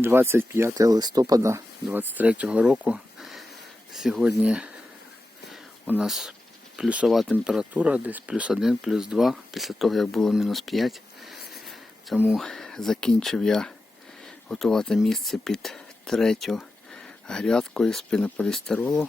25 листопада 23 року. Сьогодні у нас плюсова температура, десь плюс 1, плюс 2, після того як було мінус 5. Тому закінчив я готувати місце під третю грядку із пінополістиролу.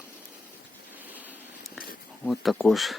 От також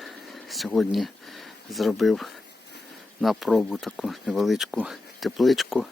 сьогодні зробив на пробу таку невеличку тепличку.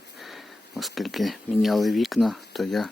Оскільки міняли вікна, то я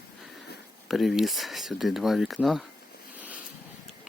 перевіз сюди два вікна.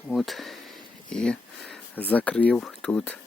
От, і закрив тут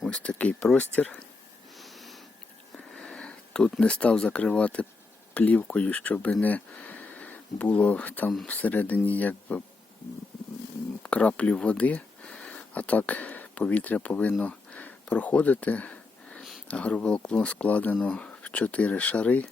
ось такий простір. Тут не став закривати плівкою, щоб не було там всередині якби краплі води, а так повітря повинно проходити. Агроволокно складено 4 шари.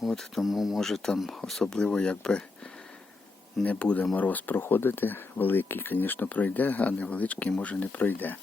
От тому може там особливо якби не буде мороз проходити. Великий, звісно, пройде, а невеличкий може не пройде.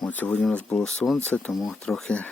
От Сьогодні у нас було сонце, тому трохи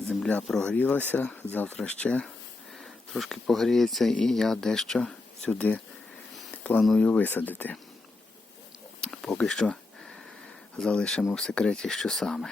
земля прогрілася. Завтра ще трошки погріється і я дещо сюди планую висадити. Поки що залишимо в секреті, що саме.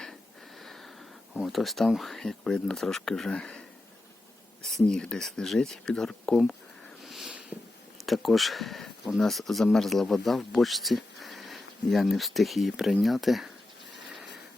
От ось там, як видно, трошки вже сніг десь лежить під горбком. Також у нас замерзла вода в бочці. Я не встиг її прийняти.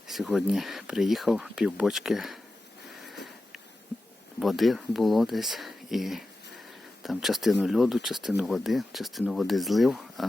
Сьогодні приїхав, півбочки води було десь і там частину льоду, частину води, частину води злив, а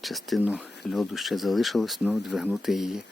частину льоду ще залишилось, ну двигнути її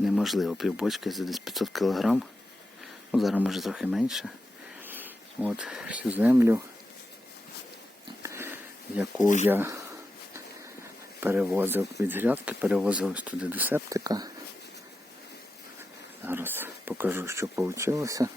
неможливо. Півбочки за десь 500 кг. Ну, зараз може трохи менше. От всю землю, яку я перевозив від грядки, перевозив ось туди до септика. Зараз покажу, що вийшло.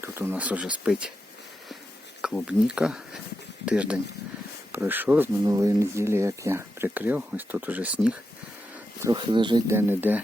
Тут у нас вже спить клубніка. Тиждень пройшов з минулої неділі, як я прикрив. Ось тут уже сніг трохи лежить, де-не-де.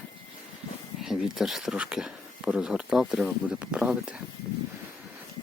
Вітер трошки порозгортав, треба буде поправити.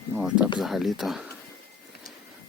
Ну а так взагалі-то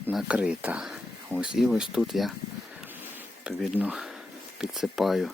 накрита. Ось і ось тут я відповідно підсипаю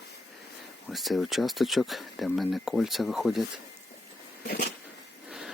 ось цей участочок, де в мене кольця виходять.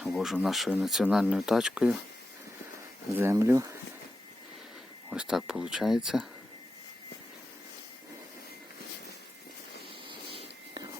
Вожу нашою національною тачкою землю. Ось так виходить.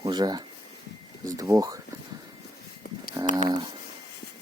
Уже з двох е,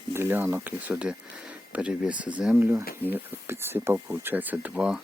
ділянок я сюди перевіз землю і підсипав, виходить, два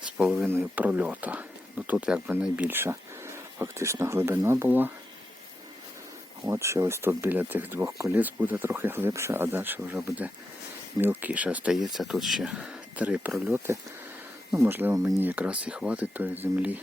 з половиною прольота. Ну тут якби найбільша фактично глибина була. От ще ось тут біля тих двох коліс буде трохи глибше, а далі вже буде мілкіше. Остається тут ще три прольоти. Ну, можливо, мені якраз і хватить тої землі,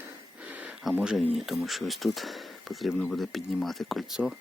а може і ні, тому що ось тут потрібно буде піднімати кольцо.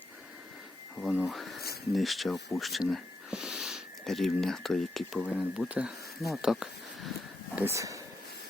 Воно нижче опущене рівня той, який повинен бути. Ну а так десь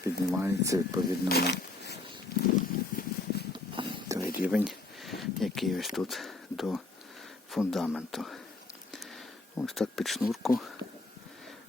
піднімається відповідно на той рівень, який ось тут до фундаменту. Ось так під шнурку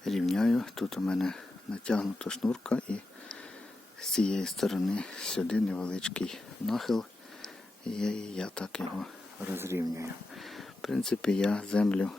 рівняю. Тут у мене натягнута шнурка і з цієї сторони сюди невеличкий нахил. І я, і я так його розрівнюю. В принципі, я землю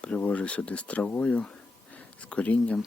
привожу сюди з травою, з корінням.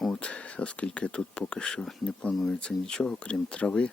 От, Оскільки тут поки що не планується нічого, крім трави,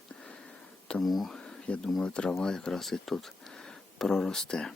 тому я думаю, трава якраз і тут проросте.